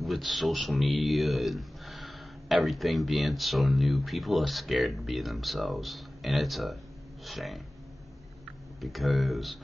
with social media and everything being so new, people are scared to be themselves. And it's a shame. Because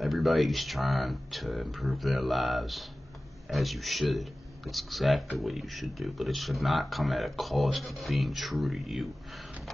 everybody's trying to improve their lives as you should. It's exactly what you should do, but it should not come at a cost of being true to you.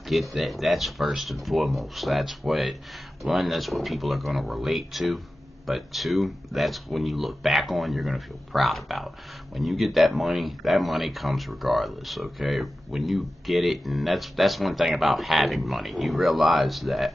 Get that. That's first and foremost. That's what, one, that's what people are going to relate to but two, that's when you look back on, you're going to feel proud about. When you get that money, that money comes regardless, okay? When you get it, and that's that's one thing about having money. You realize that,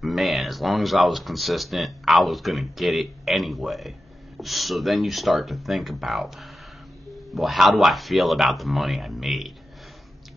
man, as long as I was consistent, I was going to get it anyway. So then you start to think about, well, how do I feel about the money I made?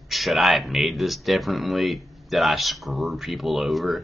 Should I have made this differently? Did I screw people over?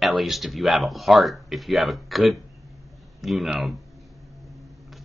At least if you have a heart, if you have a good you know,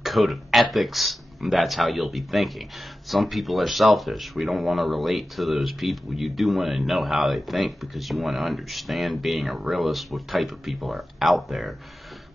code of ethics, that's how you'll be thinking. Some people are selfish. We don't want to relate to those people. You do want to know how they think because you want to understand being a realist what type of people are out there.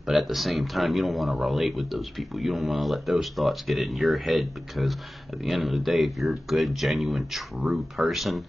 But at the same time, you don't want to relate with those people. You don't want to let those thoughts get in your head because at the end of the day, if you're a good, genuine, true person,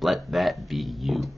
let that be you.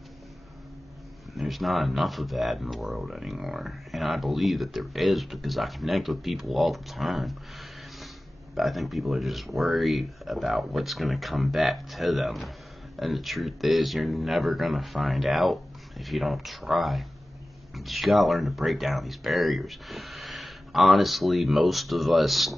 There's not enough of that in the world anymore. And I believe that there is because I connect with people all the time. But I think people are just worried about what's going to come back to them. And the truth is, you're never going to find out if you don't try. You gotta learn to break down these barriers. Honestly, most of us,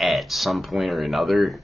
at some point or another,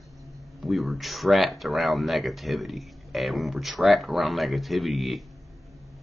we were trapped around negativity. And when we're trapped around negativity,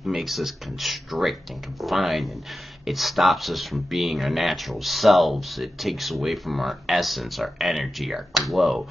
makes us constrict and confined and it stops us from being our natural selves. It takes away from our essence, our energy, our glow.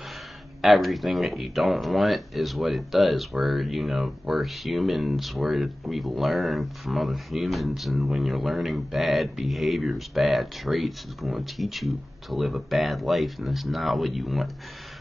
Everything that you don't want is what it does. We're, you know, we're humans. Where we learn from other humans, and when you're learning bad behaviors, bad traits, it's going to teach you to live a bad life, and that's not what you want.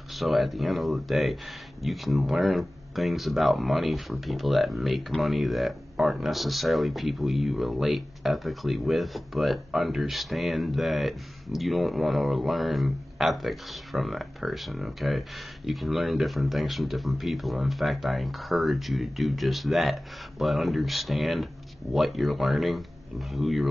So at the end of the day, you can learn things about money from people that make money that aren't necessarily people you relate ethically with, but understand that you don't want to learn ethics from that person, okay? You can learn different things from different people. In fact, I encourage you to do just that, but understand what you're learning and who you're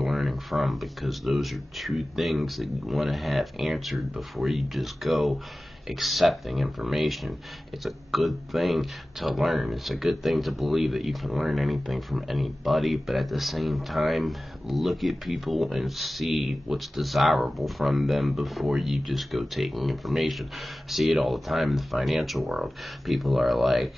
learning from because those are two things that you want to have answered before you just go accepting information. It's a good thing to learn. It's a good thing to believe that you can learn anything from anybody, but at the same time, look at people and see what's desirable from them before you just go taking information. I see it all the time in the financial world. People are like,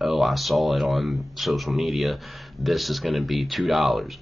oh, I saw it on social media. This is going to be $2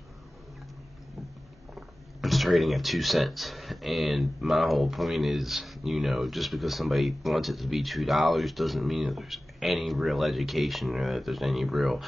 it's trading at two cents. And my whole point is, you know, just because somebody wants it to be two dollars doesn't mean that there's any real education or that there's any real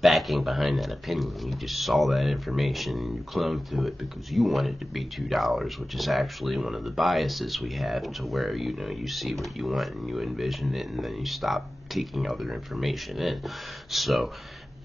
backing behind that opinion. You just saw that information and you clung to it because you wanted to be two dollars, which is actually one of the biases we have to where you know you see what you want and you envision it and then you stop taking other information in. So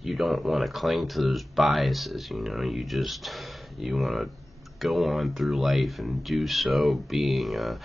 you don't want to cling to those biases, you know, you just you want to go on through life and do so being a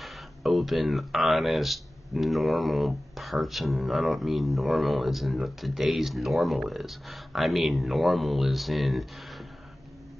open, honest, normal person. I don't mean normal as in what today's normal is. I mean normal as in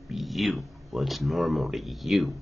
you. What's normal to you?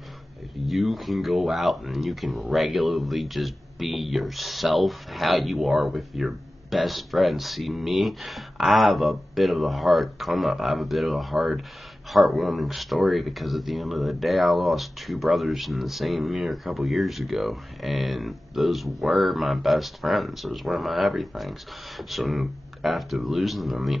If you can go out and you can regularly just be yourself, how you are with your best friend. See me, I have a bit of a hard come up. I have a bit of a hard heartwarming story because at the end of the day, I lost two brothers in the same year a couple years ago, and those were my best friends. Those were my everythings. So after losing them, the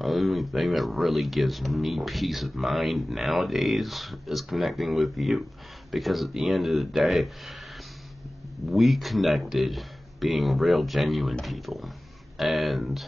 only thing that really gives me peace of mind nowadays is connecting with you, because at the end of the day, we connected being real, genuine people, and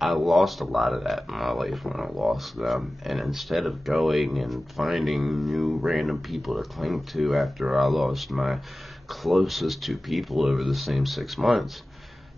I lost a lot of that in my life when I lost them. And instead of going and finding new random people to cling to after I lost my closest two people over the same six months,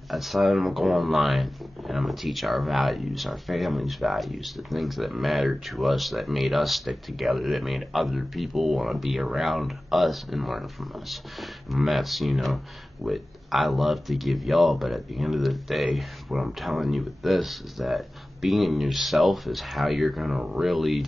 I decided I'm gonna go online and I'm gonna teach our values, our family's values, the things that matter to us, that made us stick together, that made other people want to be around us and learn from us. And that's you know what I love to give y'all, but at the end of the day, what I'm telling you with this is that being yourself is how you're gonna really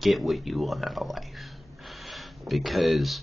get what you want out of life. Because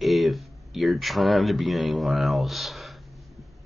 if you're trying to be anyone else,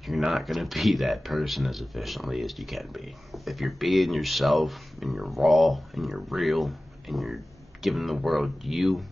you're not going to be that person as efficiently as you can be. If you're being yourself and you're raw and you're real and you're giving the world you,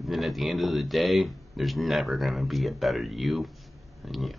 then at the end of the day, there's never going to be a better you than you.